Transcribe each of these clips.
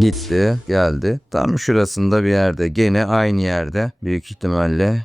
Gitti, geldi. Tam şurasında bir yerde. Gene aynı yerde. Büyük ihtimalle.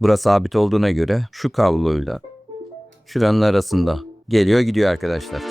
Burası sabit olduğuna göre şu kabloyla şuranın arasında. Geliyor gidiyor arkadaşlar.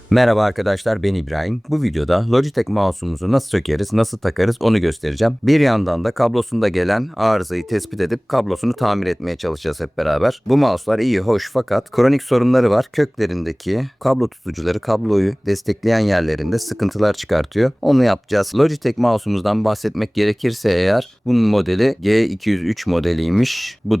Merhaba arkadaşlar ben İbrahim. Bu videoda Logitech mouse'umuzu nasıl sökeriz, nasıl takarız onu göstereceğim. Bir yandan da kablosunda gelen arızayı tespit edip kablosunu tamir etmeye çalışacağız hep beraber. Bu mouse'lar iyi, hoş fakat kronik sorunları var. Köklerindeki kablo tutucuları kabloyu destekleyen yerlerinde sıkıntılar çıkartıyor. Onu yapacağız. Logitech mouse'umuzdan bahsetmek gerekirse eğer bunun modeli G203 modeliymiş. Bu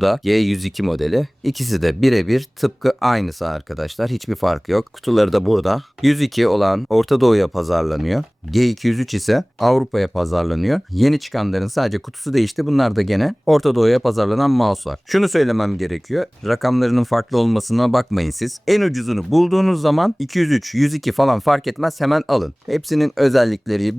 da G102 modeli. İkisi de birebir tıpkı aynısı arkadaşlar. Hiçbir farkı yok. Kutuları da burada. 102 olan Orta Doğu'ya pazarlanıyor. G203 ise Avrupa'ya pazarlanıyor. Yeni çıkanların sadece kutusu değişti. Bunlar da gene Orta Doğu'ya pazarlanan mouse'lar. Şunu söylemem gerekiyor. Rakamlarının farklı olmasına bakmayın siz. En ucuzunu bulduğunuz zaman 203, 102 falan fark etmez hemen alın. Hepsinin özellikleri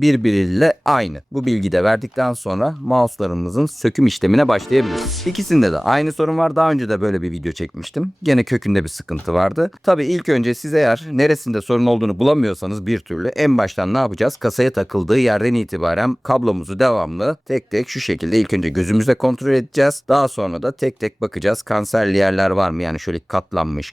birbiriyle aynı. Bu bilgi de verdikten sonra mouse'larımızın söküm işlemine başlayabiliriz. İkisinde de aynı sorun var. Daha önce de böyle bir video çekmiştim. Gene kökünde bir sıkıntı vardı. Tabii ilk önce siz eğer neresinde sorun olduğunu bulamıyorsanız bir türlü en baştan ne yapacağız? Kasaya takıldığı yerden itibaren kablomuzu devamlı tek tek şu şekilde ilk önce gözümüzle kontrol edeceğiz. Daha sonra da tek tek bakacağız kanserli yerler var mı? Yani şöyle katlanmış,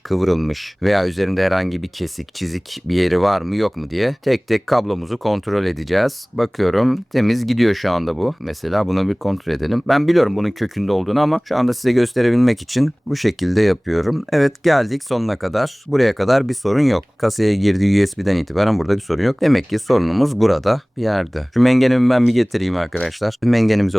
kıvrılmış veya üzerinde herhangi bir kesik, çizik bir yeri var mı yok mu diye tek tek kablomuzu kontrol edeceğiz. Bakıyorum temiz gidiyor şu anda bu. Mesela bunu bir kontrol edelim. Ben biliyorum bunun kökünde olduğunu ama şu anda size gösterebilmek için bu şekilde yapıyorum. Evet geldik sonuna kadar. Buraya kadar bir sorun yok. Kasaya girdiği USB'den itibaren burada bir sorun yok. Demek ki sorunumuz burada bir yerde. Şu mengenimi ben bir getireyim arkadaşlar. Mengenimize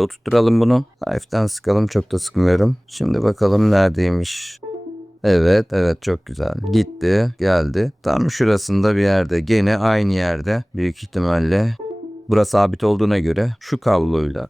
oturtturalım bunu. Hafiften sıkalım çok da sıkmıyorum. Şimdi bakalım neredeymiş. Evet evet çok güzel. Gitti geldi. Tam şurasında bir yerde. Gene aynı yerde. Büyük ihtimalle. Burası sabit olduğuna göre şu kabloyla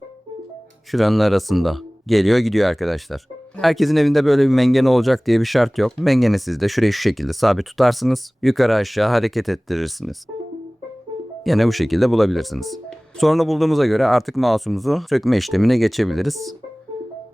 şuranın arasında. Geliyor gidiyor arkadaşlar. Herkesin evinde böyle bir mengene olacak diye bir şart yok. Mengene siz de şurayı şu şekilde sabit tutarsınız. Yukarı aşağı hareket ettirirsiniz. Yine bu şekilde bulabilirsiniz. Sorunu bulduğumuza göre artık mouse'umuzu sökme işlemine geçebiliriz.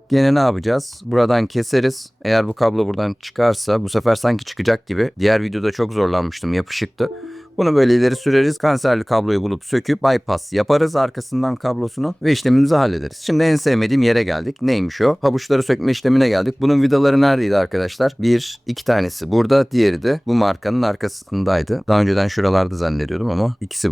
Gene ne yapacağız? Buradan keseriz. Eğer bu kablo buradan çıkarsa bu sefer sanki çıkacak gibi. Diğer videoda çok zorlanmıştım yapışıktı. Bunu böyle ileri süreriz. Kanserli kabloyu bulup söküp bypass yaparız arkasından kablosunu ve işlemimizi hallederiz. Şimdi en sevmediğim yere geldik. Neymiş o? Pabuçları sökme işlemine geldik. Bunun vidaları neredeydi arkadaşlar? Bir, iki tanesi burada. Diğeri de bu markanın arkasındaydı. Daha önceden şuralarda zannediyordum ama ikisi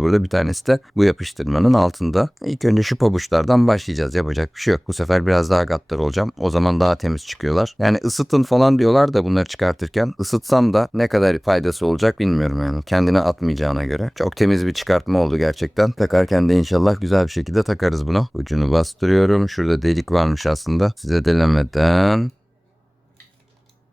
burada bir tanesi de bu yapıştırmanın altında. İlk önce şu pabuçlardan başlayacağız. Yapacak bir şey yok. Bu sefer biraz daha gaddar olacağım. O zaman daha temiz çıkıyorlar. Yani ısıtın falan diyorlar da bunları çıkartırken. ısıtsam da ne kadar faydası olacak bilmiyorum yani. Kendine atmayacağına göre. Çok temiz bir çıkartma oldu gerçekten. Takarken de inşallah güzel bir şekilde takarız bunu. Ucunu bastırıyorum. Şurada delik varmış aslında. Size delemeden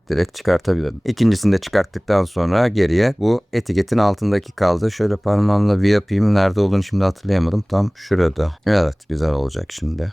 direkt çıkartabilirim. İkincisini de çıkarttıktan sonra geriye bu etiketin altındaki kaldı. Şöyle parmağımla bir yapayım. Nerede olduğunu şimdi hatırlayamadım. Tam şurada. Evet güzel olacak şimdi.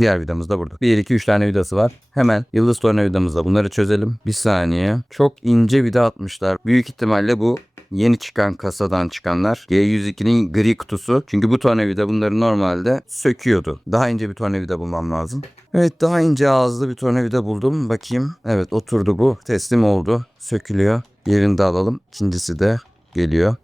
Diğer vidamız da burada. 1, 2, 3 tane vidası var. Hemen yıldız tornavidamızla bunları çözelim. Bir saniye. Çok ince vida atmışlar. Büyük ihtimalle bu yeni çıkan kasadan çıkanlar. G102'nin gri kutusu. Çünkü bu tornavida bunları normalde söküyordu. Daha ince bir tornavida bulmam lazım. Evet daha ince ağızlı bir tornavida buldum. Bakayım. Evet oturdu bu. Teslim oldu. Sökülüyor. Yerini de alalım. İkincisi de geliyor.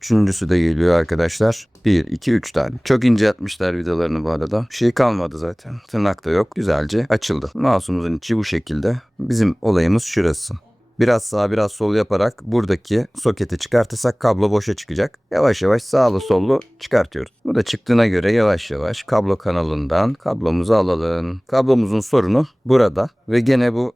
Üçüncüsü de geliyor arkadaşlar. 1, 2, 3 tane. Çok ince atmışlar vidalarını bu arada. Bir şey kalmadı zaten. Tırnak da yok. Güzelce açıldı. Mouse'umuzun içi bu şekilde. Bizim olayımız şurası. Biraz sağ biraz sol yaparak buradaki soketi çıkartırsak kablo boşa çıkacak. Yavaş yavaş sağlı sollu çıkartıyoruz. Bu da çıktığına göre yavaş yavaş kablo kanalından kablomuzu alalım. Kablomuzun sorunu burada ve gene bu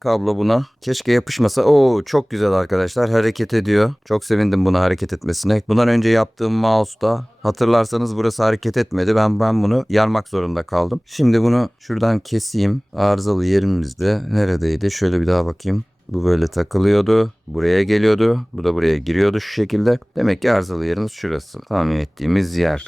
kablo buna keşke yapışmasa. Oo çok güzel arkadaşlar hareket ediyor. Çok sevindim buna hareket etmesine. Bundan önce yaptığım mouse'da Hatırlarsanız burası hareket etmedi. Ben ben bunu yarmak zorunda kaldım. Şimdi bunu şuradan keseyim. Arızalı yerimizde neredeydi? Şöyle bir daha bakayım. Bu böyle takılıyordu. Buraya geliyordu. Bu da buraya giriyordu şu şekilde. Demek ki arızalı yerimiz şurası. Tahmin ettiğimiz yer.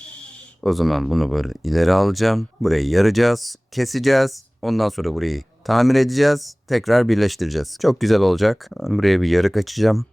O zaman bunu böyle ileri alacağım. Burayı yaracağız. Keseceğiz. Ondan sonra burayı tamir edeceğiz. Tekrar birleştireceğiz. Çok güzel olacak. Buraya bir yarık açacağım.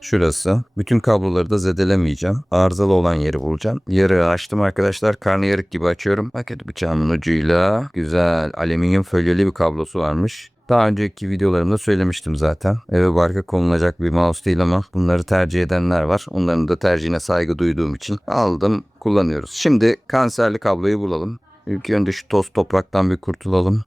Şurası. Bütün kabloları da zedelemeyeceğim. Arızalı olan yeri bulacağım. Yarığı açtım arkadaşlar. Karnıyarık gibi açıyorum. Paket bıçağımın ucuyla güzel alüminyum fölyeli bir kablosu varmış. Daha önceki videolarımda söylemiştim zaten. Eve barka konulacak bir mouse değil ama bunları tercih edenler var. Onların da tercihine saygı duyduğum için aldım kullanıyoruz. Şimdi kanserli kabloyu bulalım. İlk önce şu toz topraktan bir kurtulalım.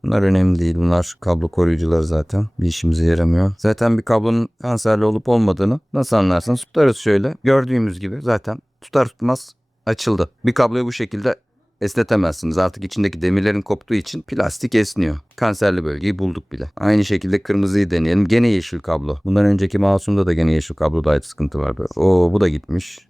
Bunlar önemli değil. Bunlar kablo koruyucuları zaten. Bir işimize yaramıyor. Zaten bir kablonun kanserli olup olmadığını nasıl anlarsınız? Tutarız şöyle. Gördüğümüz gibi zaten tutar tutmaz açıldı. Bir kabloyu bu şekilde esnetemezsiniz. Artık içindeki demirlerin koptuğu için plastik esniyor. Kanserli bölgeyi bulduk bile. Aynı şekilde kırmızıyı deneyelim. Gene yeşil kablo. Bundan önceki mouse'umda da gene yeşil kablodaydı sıkıntı vardı. Oo bu da gitmiş.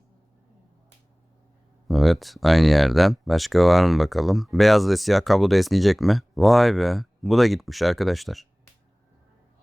Evet aynı yerden. Başka var mı bakalım. Beyaz ve siyah kablo da esneyecek mi? Vay be. Bu da gitmiş arkadaşlar.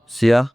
Siyah.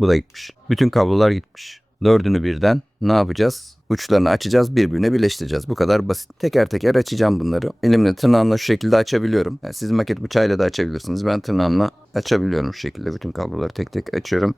Bu da gitmiş. Bütün kablolar gitmiş. Dördünü birden ne yapacağız? Uçlarını açacağız birbirine birleştireceğiz. Bu kadar basit. Teker teker açacağım bunları. Elimle tırnağımla şu şekilde açabiliyorum. Yani siz maket bıçağıyla da açabilirsiniz. Ben tırnağımla açabiliyorum şu şekilde. Bütün kabloları tek tek açıyorum.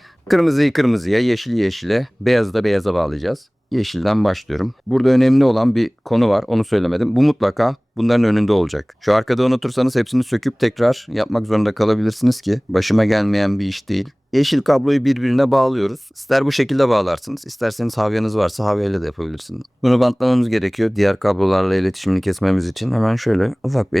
Kırmızıyı kırmızıya, yeşili yeşile, beyazı da beyaza bağlayacağız. Yeşilden başlıyorum. Burada önemli olan bir konu var. Onu söylemedim. Bu mutlaka bunların önünde olacak. Şu arkada unutursanız hepsini söküp tekrar yapmak zorunda kalabilirsiniz ki başıma gelmeyen bir iş değil. Yeşil kabloyu birbirine bağlıyoruz. İster bu şekilde bağlarsınız, isterseniz havyanız varsa havyayla da yapabilirsiniz. Bunu bantlamamız gerekiyor diğer kablolarla iletişimini kesmemiz için. Hemen şöyle ufak bir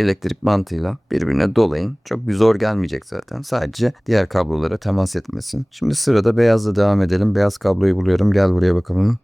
elektrik bantıyla birbirine dolayın. Çok bir zor gelmeyecek zaten. Sadece diğer kablolara temas etmesin. Şimdi sırada beyazla devam edelim. Beyaz kabloyu buluyorum. Gel buraya bakalım.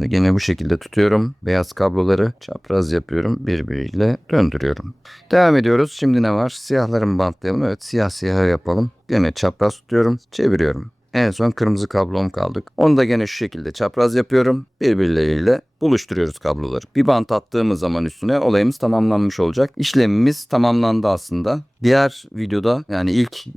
Gene bu şekilde tutuyorum. Beyaz kabloları çapraz yapıyorum. Birbiriyle döndürüyorum. Devam ediyoruz. Şimdi ne var? Siyahları mı bantlayalım? Evet siyah siyah yapalım. Gene çapraz tutuyorum. Çeviriyorum. En son kırmızı kablom kaldık. Onu da gene şu şekilde çapraz yapıyorum. Birbirleriyle buluşturuyoruz kabloları. Bir bant attığımız zaman üstüne olayımız tamamlanmış olacak. İşlemimiz tamamlandı aslında. Diğer videoda yani ilk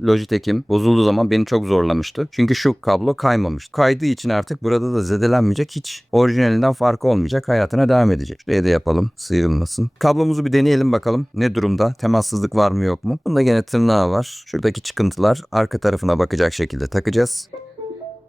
Logitech'im bozulduğu zaman beni çok zorlamıştı. Çünkü şu kablo kaymamış. Kaydığı için artık burada da zedelenmeyecek. Hiç orijinalinden farkı olmayacak. Hayatına devam edecek. Şuraya da yapalım. Sıyrılmasın. Kablomuzu bir deneyelim bakalım. Ne durumda? Temassızlık var mı yok mu? Bunda gene tırnağı var. Şuradaki çıkıntılar arka tarafına bakacak şekilde takacağız.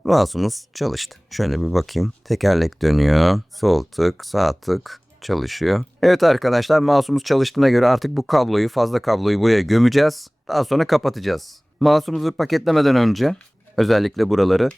Mouse'umuz çalıştı. Şöyle bir bakayım. Tekerlek dönüyor. Sol tık, sağ tık çalışıyor. Evet arkadaşlar mouse'umuz çalıştığına göre artık bu kabloyu fazla kabloyu buraya gömeceğiz. Daha sonra kapatacağız. Mouse'umuzu paketlemeden önce özellikle buraları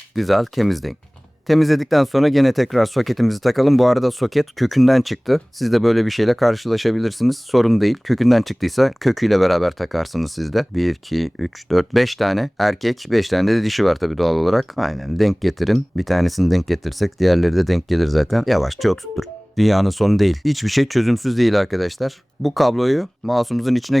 güzel temizleyin. Temizledikten sonra gene tekrar soketimizi takalım. Bu arada soket kökünden çıktı. Siz de böyle bir şeyle karşılaşabilirsiniz. Sorun değil. Kökünden çıktıysa köküyle beraber takarsınız siz de. 1, 2, 3, 4, 5 tane erkek. 5 tane de dişi var tabii doğal olarak. Aynen denk getirin. Bir tanesini denk getirirsek diğerleri de denk gelir zaten. Yavaşça oturtur. Dünyanın sonu değil. Hiçbir şey çözümsüz değil arkadaşlar. Bu kabloyu mouse'umuzun içine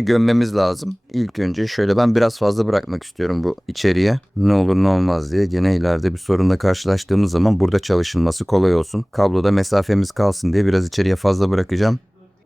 gömmemiz lazım. İlk önce şöyle ben biraz fazla bırakmak istiyorum bu içeriye. Ne olur ne olmaz diye. Gene ileride bir sorunla karşılaştığımız zaman burada çalışılması kolay olsun. Kabloda mesafemiz kalsın diye biraz içeriye fazla bırakacağım.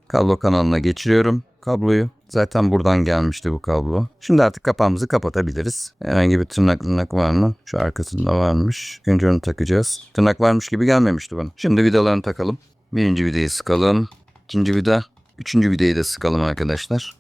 Kablo kanalına geçiriyorum kabloyu. Zaten buradan gelmişti bu kablo. Şimdi artık kapağımızı kapatabiliriz. Herhangi bir tırnak tırnak var mı? Şu arkasında varmış. Önce onu takacağız. Tırnak varmış gibi gelmemişti bana. Şimdi vidalarını takalım. Birinci vidayı sıkalım. İkinci vida. Üçüncü vidayı da sıkalım arkadaşlar.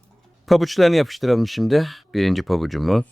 Pabuçlarını yapıştıralım şimdi. Birinci pabucumuz.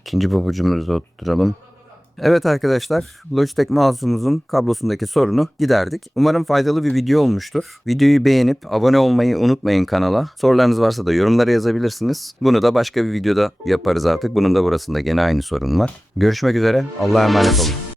İkinci pabucumuzu da oturtalım. Evet arkadaşlar, Logitech mouse'umuzun kablosundaki sorunu giderdik. Umarım faydalı bir video olmuştur. Videoyu beğenip abone olmayı unutmayın kanala. Sorularınız varsa da yorumlara yazabilirsiniz. Bunu da başka bir videoda yaparız artık. Bunun da burasında gene aynı sorun var. Görüşmek üzere. Allah'a emanet olun.